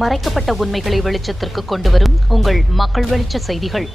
மறைக்கப்பட்ட உண்மைகளை வெளிச்சத்திற்கு கொண்டு வரும் உங்கள் மக்கள் வெளிச்ச செய்திகள்.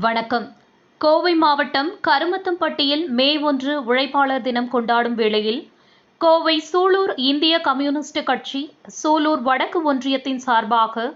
வணக்கம். கோவை மாவட்டம் கருமத்தம்பட்டியில் மே ஒன்று உழைப்பாளர் தினம் கொண்டாடும் வேளையில் கோவை சூலூர் இந்திய கம்யூனிஸ்ட் கட்சி சூலூர் வடக்கு ஒன்றியத்தின் சார்பாக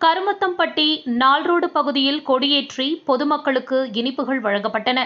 கருமத்தம்பட்டி நால்ரோடு பகுதியில் கொடியேற்றி பொதுமக்களுக்கு இனிப்புகள் வழங்கப்பட்டன.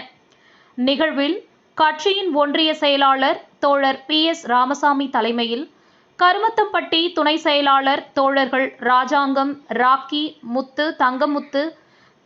நிகழ்வில் கட்சியின் ஒன்றிய செயலாளர் தோழர் பி எஸ் ராமசாமி தலைமையில் கருமத்தம்பட்டி துணை செயலாளர் தோழர்கள் ராஜாங்கம் ராக்கி முத்து தங்கமுத்து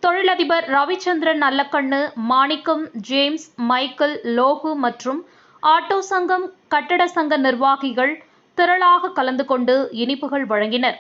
தொழிலதிபர் ரவிச்சந்திரன் நல்லக்கண்ணு மாணிக்கம் ஜேம்ஸ் மைக்கேல் லோகு மற்றும் ஆட்டோ சங்கம் கட்டட சங்க நிர்வாகிகள் திரளாக கலந்து கொண்டு இனிப்புகள் வழங்கினர்.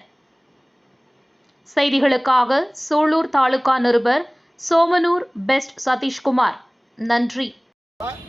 செய்திகளுக்காக சூலூர் தாலுகா நிருபர் சோமனூர் பெஸ்ட் சதீஷ்குமார். நன்றி.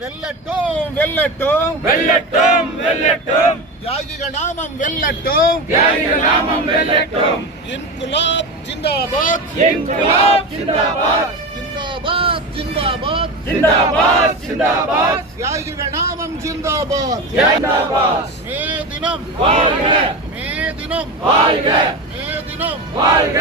வெல்லட்டும் வெல்லட்டும் வெல்லட்டும் வெல்லட்டும். தியாகிகள் நாமம் வெல்லட்டும். தியாகிகள் நாமம் வெல்லட்டும். இன்குலாப் ஜிந்தாபாத். இன்குலாப் ஜிந்தாபாத். ஜிந்தாபாத் ஜிந்தாபாத். ஜிந்தாபாத் ஜிந்தாபாத். தியாகிகள் நாமம் ஜிந்தாபாத். ஜிந்தாபாத். மே தினம். வாழ்க. மே தினம். வாழ்க. மே தினம். வாழ்க.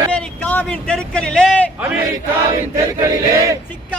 அமெரிக்காவின் தெருக்களிலே அமெரிக்காவின் தெருக்களிலே சிக்காகோவின்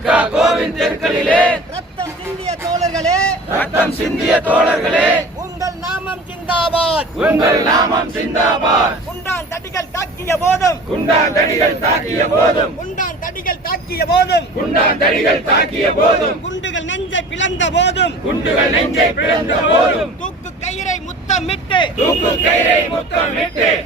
தெருக்களிலே சிக்காகோவின் தெருக்களிலே. ரத்தம் சிந்திய தோழர்களே. ரத்தம் சிந்திய தோழர்களே. உங்கள் நாமம் சிந்தாபாத். உங்கள் நாமம் சிந்தாபாத். குண்டான் தடிகள் தாக்கிய போதும். குண்டான் தடிகள் தாக்கிய போதும். குண்டான் தடிகள் தாக்கிய போதும். குண்டான் தடிகள் தாக்கிய போதும். குண்டுகள் நெஞ்சை பிளந்த போதும். குண்டுகள் நெஞ்சை பிளந்த போதும். தூக்கு கயிறை முத்தமிட்டு தூக்கு கயிறை முத்தமிட்டு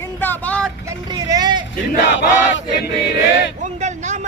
சிந்தாபாத் என்றீரே. சிந்தாபாத் என்றீரே.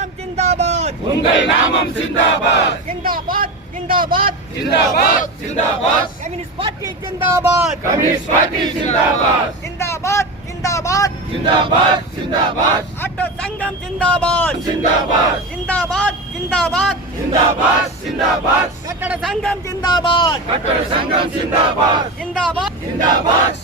நாமம் சிந்தாபாத். உங்கள் நாமம் சிந்தாபாத். சிந்தாபாத் சிந்தாபாத். சிந்தாபாத் சிந்தாபாத். கம்யூனிஸ்ட் பார்ட்டி சிந்தாபாத். கம்யூனிஸ்ட் பார்ட்டி சிந்தாபாத். சிந்தாபாத் சிந்தாபாத். சிந்தாபாத் சிந்தாபாத். ஆட்டோ சங்கம் சிந்தாபாத். சிந்தாபாத். சிந்தாபாத் சிந்தாபாத். சிந்தாபாத் சிந்தாபாத். கட்டட சங்கம் சிந்தாபாத். கட்டட சங்கம் சிந்தாபாத். சிந்தாபாத். சிந்தாபாத்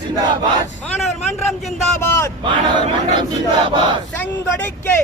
சிந்தாபாத். மாணவர் மன்றம் சிந்தாபாத். மாணவர் மன்றம் சிந்தாபாத். செங்கொடிக்கு.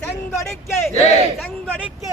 செங்கொடிக்கு. செங்கொடிக்கு.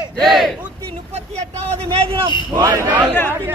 நூத்தி முப்பத்தி எட்டாவது மே தினம் வாழ்க.